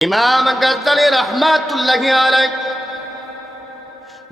ইমাম গাজ্জালি রহমাতুল্লাহি আলাই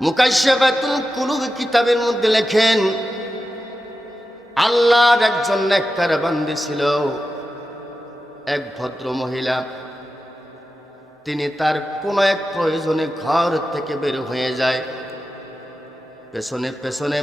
মুকাশশাফাতুল কুলুব কিতাবের মধ্যে লেখেন, আল্লাহর একজন নেককার বান্দি ছিল, এক ভদ্র মহিলা তিনি তার কোনো এক প্রয়োজনে ঘর থেকে বের হয়ে যায়। পেছনে পেছনে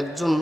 একজন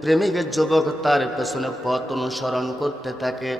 প্রেমিকের যুবক তার পেছনে পথ অনুসরণ করতে থাকে।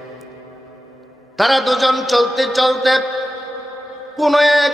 তারা দুজন চলতে চলতে কোন এক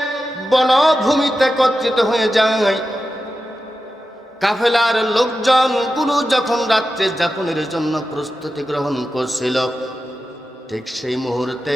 বনভূমিতে একত্রিত হয়ে যায়। কাফেলার লোকজন গুরু যখন রাত্রে যাপনের জন্য প্রস্তুতি গ্রহণ করছিল, ঠিক সেই মুহূর্তে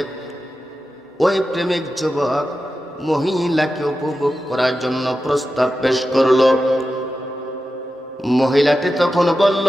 ওই প্রেমিক যুবক মহিলাকে উপভোগ করার জন্য প্রস্তাব পেশ করল। মহিলাটি তখন বলল,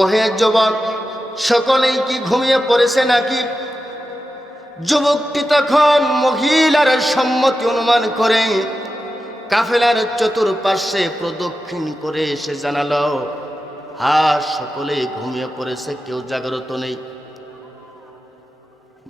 ওহে যুবক, সকলেই কি ঘুমিয়ে পড়েছে নাকি? যুবকটি তখন মহিলার সম্মতি অনুমান করে কাফেলার চতুর্পাশে প্রদক্ষিণ করে এসে জানাল, হা সকলেই ঘুমিয়ে পড়েছে, কেউ জাগ্রত নেই।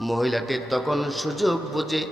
মহিলাটি তখন সুযোগ বুঝে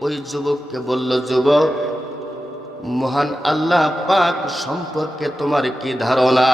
ওই যুবককে বলল, যুবক, মহান আল্লাহ পাক সম্পর্কে তোমার কি ধারণা?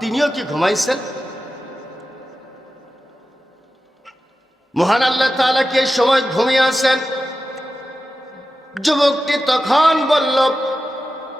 তিনিও কি ঘুমাইছেন? মহান আল্লাহ তাআলা কি সময় ঘুমিয়ে আসেন যুবকটি তখন বলল,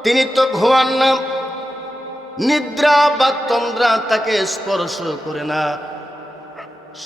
তিনি তো ঘুমান না। নিদ্রা বা তন্দ্রা তাকে স্পর্শ করে না।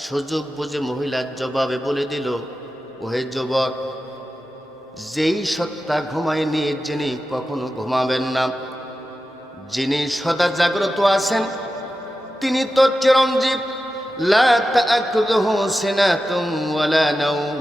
সুযোগ বুঝে মহিলার জবাবে বলে দিল, ওহে যুবক, যেই সত্তা ঘুমায়নি, যিনি কখনো ঘুমাবেন না। যিনি সদা জাগ্রত আছেন, তিনি তো চিরঞ্জীব। লা তাআখুযুহু সিনাতুন ওয়ালা নাওম।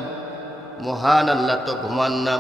মহান আল্লাহ তো ঘুমান না,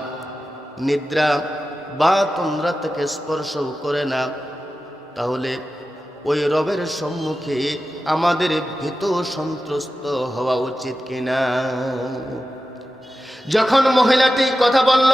নিদ্রা বা তন্দ্রা থেকে স্পর্শও করে না। তাহলে ওই রবের সম্মুখে আমাদের ভীত সন্ত্রস্ত হওয়া উচিত কিনা? যখন মহিলাটি কথা বলল,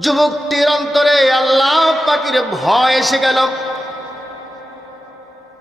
যুবকটির অন্তরে আল্লাহ পাখির ভয় এসে গেল।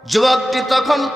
যুবকটি তখন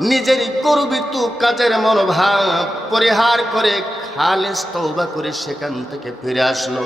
নিজের গর্বিত কাজের মনোভাব, পরিহার করে খালেস তৌবা করে সেখান থেকে ফিরে আসলো।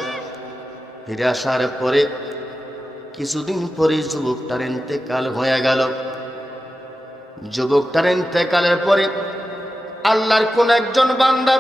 ফিরে আসার পরে কিছুদিন পরে যুবকটার ইন্তেকাল হয়ে গেল। যুবকটার ইন্তেকালের পরে আল্লাহর কোন একজন বান্দা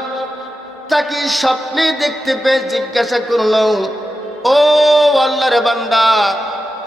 তাকে স্বপ্নে দেখতে পেয়ে জিজ্ঞাসা করল, ও আল্লাহর বান্দা,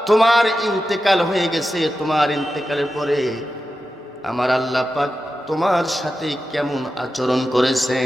তোমার ইন্তেকাল হয়ে গেছে, তোমার ইন্তেকালের পরে আমার আল্লাহ পাক তোমার সাথে কেমন আচরণ করেছে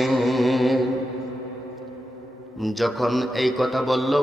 যখন এই কথা বলল,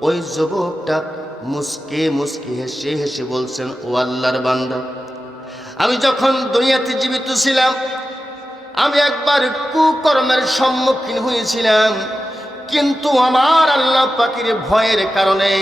ওই যুবকটা মুসকে মুসকে হেসে হেসে বলছেন, ও আল্লাহর বান্দা, আমি যখন দুনিয়াতে জীবিত ছিলাম, আমি একবার কুকর্মের সম্মুখীন হয়েছিলাম। কিন্তু আমার আল্লাহ পাখির ভয়ের কারণে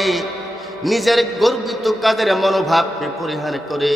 নিজের গর্বিত কাজের মনোভাবকে পরিহার করে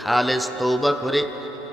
খালেজ তৌবা করে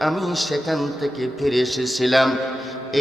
আমি সেখান থেকে ফিরে এসেছিলাম।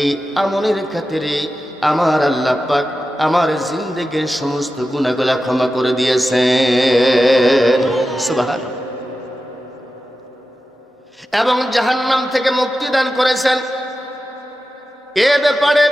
এই আমনের খাতিরে আমার আল্লাহ পাক আমার জিন্দগির সমস্ত গুণাগুলা ক্ষমা করে দিয়েছেন। সুবহান এবং জাহান্নাম থেকে মুক্তি দান করেছেন। এ ব্যাপারে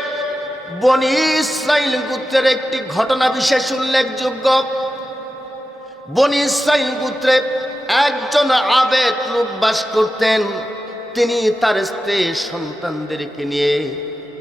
বনি ইসরাইল গোত্রের একটি ঘটনা বিশেষ উল্লেখযোগ্য। বনি ইসরাইল গোত্রে একজন আবেদ লোক বাস করতেন। তিনি তার স্ত্রী সন্তানদেরকে নিয়ে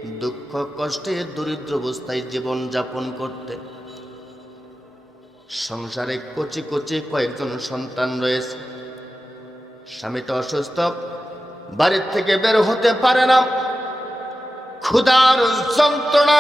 দুঃখ, কষ্টে দরিদ্র অবস্থায় জীবন যাপন করতেন। সংসারে কচি কচি কয়েকজন সন্তান রয়েছে। স্বামীটা অসুস্থ, বাড়ির থেকে বের হতে পারে না। ক্ষুধার যন্ত্রণা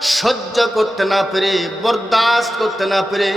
সহ্য করতে না পেরে, বরদাস্ত করতে না পেরে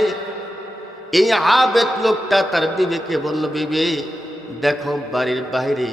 এই আবেদ লোকটা তার বিবেকে বলল, বিবে, দেখো বাড়ির বাইরে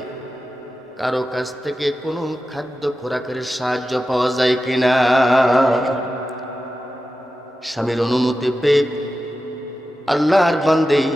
কারও কাছ থেকে কোনো খাদ্য খোরাকের সাহায্য পাওয়া যায় কিনা? স্বামীর অনুমতি পেয়ে আল্লাহর বান্দেই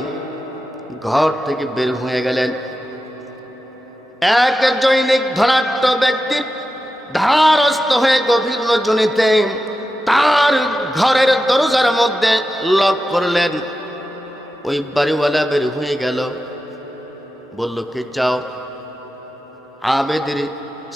ঘর থেকে বের হয়ে গেলেন। এক জৈনিক ধনাঢ্য ব্যক্তির ধারস্থ হয়ে গভীর জনিতে তার ঘরের দরজার মধ্যে লক করলেন। ওই বাড়িওয়ালা বের হয়ে গেল। বলল, কে চাও? আবেদের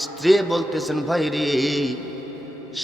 স্ত্রী বলতেছেন, ভাই রে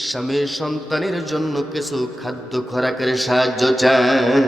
স্বামীর সন্তানের জন্য কিছু খাদ্য খোরাকের সাহায্য চায়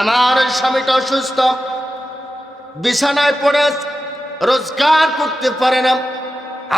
আমার স্বামীটা অসুস্থ, বিছানায় পড়ে রোজগার করতে পারে না।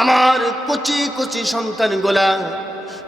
আমার কুচি কুচি সন্তানগুলা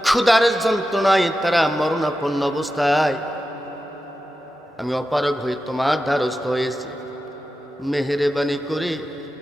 ক্ষুধার যন্ত্রণায় তারা মরণাপন্ন অবস্থায় আমি অপারগ হয়ে তোমার ধারস্থ হয়েছি। মেহেরবানি করে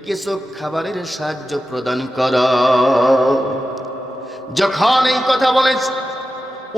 কিছু খাবারের সাহায্য প্রদান কর। যখন এই কথা বলেছে,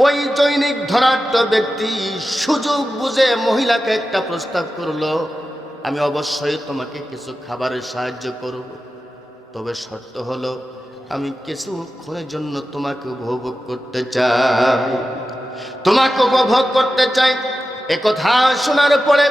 ওই জৈনিক ধনাঢ্য ব্যক্তি সুযোগ বুঝে মহিলাকে একটা প্রস্তাব করল, আমি অবশ্যই তোমাকে কিছু খাবারের সাহায্য করব। তবে শর্ত হলো, আমি কিছুক্ষণের জন্য তোমাকে উপভোগ করতে চাই। তোমাকে উপভোগ করতে চাই কথা শোনার পরে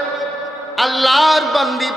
আল্লাহর বান্দি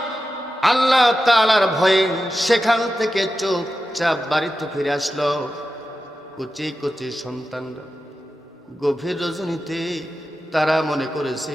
আল্লাহ তালার ভয়ে সেখান থেকে চুপচাপ বাড়িতে ফিরে আসলো। কুচি কুচি সন্তানরা গভীর রজনীতে তারা মনে করেছে,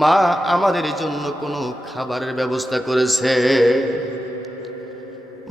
মা আমাদের জন্য কোনো খাবারের ব্যবস্থা করেছে।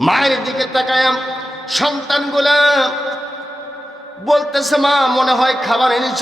মায়ের দিকে তাকায়াম সন্তানগুলা বলতেছে, মা, মনে হয় খাবার এনেছ।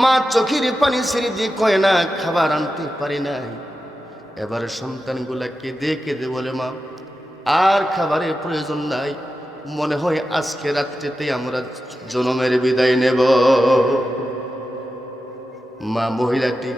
মা চোখের পানি সিঁড়ি দিয়ে কয়, না, খাবার আনতে পারি নাই। এবার সন্তানগুলা কেঁদে কেঁদে বলে, মা, আর খাবারের প্রয়োজন নাই। মনে হয় আজকে রাত্রিতে আমরা জনমের বিদায় নেব। মা মহিলাটি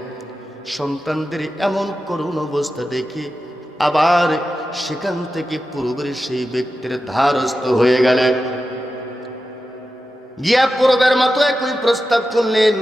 সন্তানদের এমন করুণ অবস্থা দেখে আবার সেখান থেকে পূর্বের সেই ব্যক্তির ধারস্থ হয়ে গেলেন। গিয়া পূর্বের মতো একই প্রস্তাব করলেন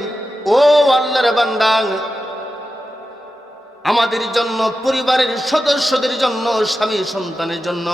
ও আল্লাহর বান্দা, আমাদের জন্য, পরিবারের সদস্যদের জন্য, স্বামী সন্তানের জন্য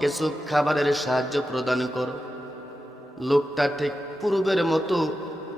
কিছু খাবারের সাহায্য প্রদান করো। লোকটা ঠিক পূর্বের মতো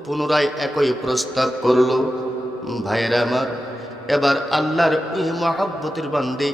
পুনরায় একই প্রস্তাব করল, ভাইয়েরা আমার, এবার আল্লাহর মহাব্বতের বান্দে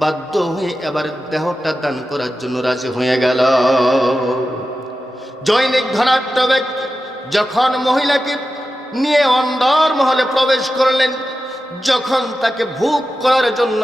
বাধ্য হয়ে এবার দেহটা দান করার জন্য রাজি হয়ে গেল। জৈনিক ধনাঢ্য ব্যক্তি যখন মহিলাকে নিয়ে অন্দর মহলে প্রবেশ করলেন। যখন তাকে ভোগ করার জন্য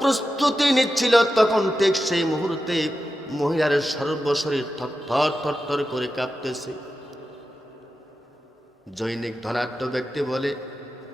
প্রস্তুতি নিচ্ছিল, তখন ঠিক সেই মুহূর্তে মহিলার সর্বশরীর থর থর করে কাঁপতেছে। জৈনিক ধনাঢ্য ব্যক্তি বলে,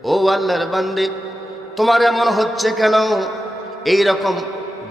ও আল্লাহর বান্দে, তোমার এমন হচ্ছে কেন? এই রকম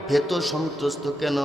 ভেত সন্ত্রস্ত কেন?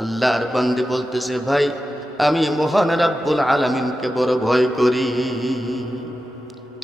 আল্লাহর বান্দি বলতেছে, ভাই আমি মহান রাব্বুল আলামিনকে বড় ভয় করি।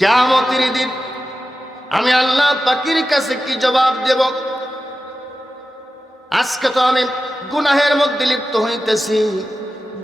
কেমতের দিন আমি আল্লাহ পাকির কাছে কি জবাব দেব? আজকে তো আমি গুনাহের মধ্যে লিপ্ত হইতেছি।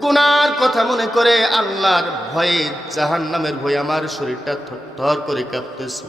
গুনার কথা মনে করে আল্লাহর ভয়ে জাহান নামের ভয়ে আমার শরীরটা থর করে কাঁপতেছে।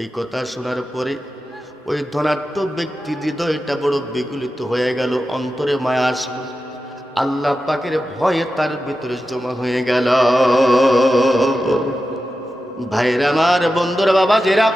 এই কথা শোনার পরে ওই ধনাঢ্য ব্যক্তি হৃদয়টা বড় বিগলিত হয়ে গেল, অন্তরে মায়া আসলো। আল্লাহ পাকের ভয়ে তার ভিতরে জমা হয়ে গেল। ভাইরা আমার, বন্ধুরা বাবা জেরা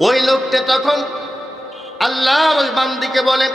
ওই লোকটা তখন আল্লাহ ওই বান্দিকে বলে,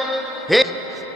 হে,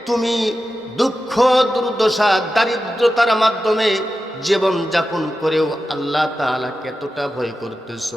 তুমি দুঃখ, দুর্দশা, দারিদ্রতার মাধ্যমে জীবন যাপন করেও আল্লাহ তাআলাকে এতটা ভয় করতেছ।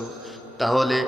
তাহলে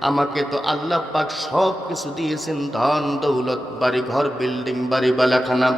আমাকে তো আল্লাহ পাক সব কিছু দিয়েছেন। ধন, দৌলত বাড়ি ঘর বিল্ডিং বাড়ি বালাখানা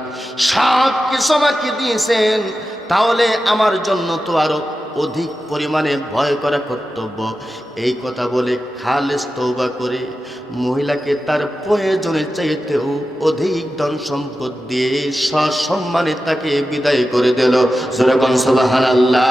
সব কিছু আমাকে দিয়েছেন। তাহলে আমার জন্য তো আরও অধিক পরিমাণে ভয় করা কর্তব্য। এই কথা বলে খালেস তৌবা করে মহিলাকে তার প্রয়োজনের চাইতেও অধিক ধন সম্পদ দিয়ে সসম্মানে তাকে বিদায় করে দিল। আল্লাহ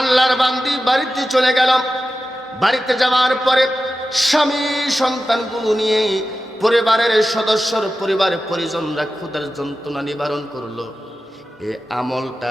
আল্লাহর বান্দি বাড়িতে চলে গেল বাড়িতে যাওয়ার পরে স্বামী সন্তানগুলো নিয়ে পরিবারের সদস্যর পরিবারের পরিজনরা ক্ষুদার যন্ত্রণা নিবারণ করল। এ আমলটা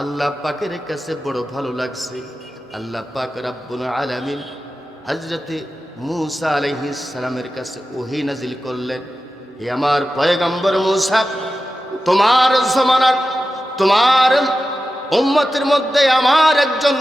আল্লাহ পাকের কাছে বড় ভালো লাগছে। আল্লাহ পাক রাব্বুল আলামিন হজরতে মুসা আলাইহিস সালামের কাছে ওহি নাজিল করলেন। হে আমার পয়গম্বর মুসা, তোমার জমানার, তোমার উম্মতের মধ্যে আমার একজন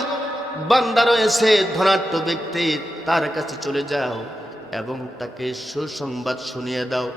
বান্দা রয়েছে, ধনাঢ্য ব্যক্তি, তার কাছে চলে যাও এবং তাকে সুসংবাদ শুনিয়ে দাও।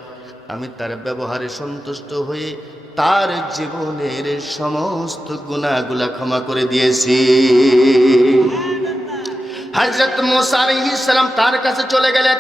আমি তার ব্যবহারে সন্তুষ্ট হয়ে তার জীবনের সমস্ত গুণাগুলা ক্ষমা করে দিয়েছি। হজরত মোসা আলাইহিস সালাম তার কাছে চলে গেলেন।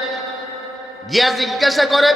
গিয়া জিজ্ঞাসা করে,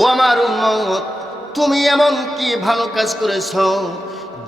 ও আমার উম্মত, তুমি এমন কি ভালো কাজ করেছ?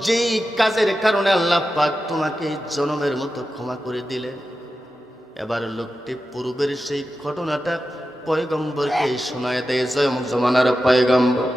যেই কাজের কারণে আল্লাহ পাক তোমাকে জনমের মতো ক্ষমা করে দিলে এবার লোকটি পূর্বের সেই ঘটনাটা পয়গম্বরকে শোনায় দেয় জয়ম জমানার পয়গম্বর।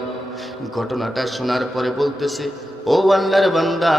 ঘটনাটা শোনার পরে বলতেছে, ও আল্লাহর বান্দা,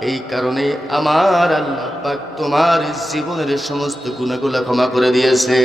এই কারণে আমার আল্লাহ পাক তোমার জীবনের সমস্ত গুণাগুলা ক্ষমা করে দিয়েছে।